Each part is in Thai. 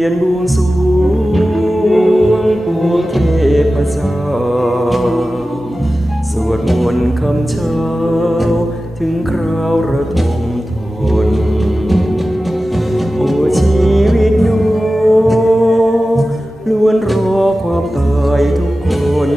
ียนบูสูงปูเทพเจ้าสวดมนต์คำเช้า ถึงคราวระทมทน โอชีวิตอยู่ล้วนรอความตายทุกคน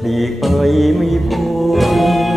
หลีกไปไม่พ้น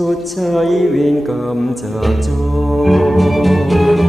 ชดใช้เวรกรรมจากจอ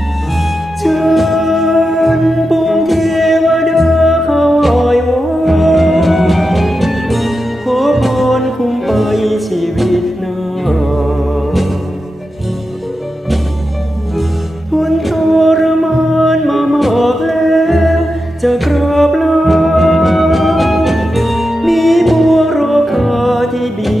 ด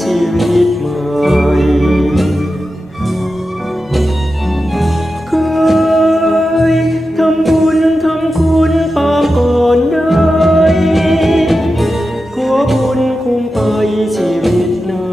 ชีวิตใหม่เคยทำบุญทำคุณปาก่อนได้ขอบุญคุ้มไปชีวิตหน้า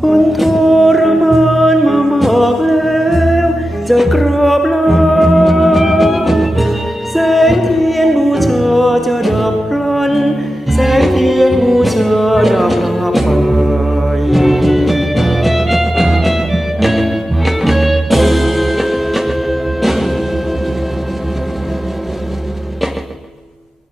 คนทรมานมามาแล้วจะกรา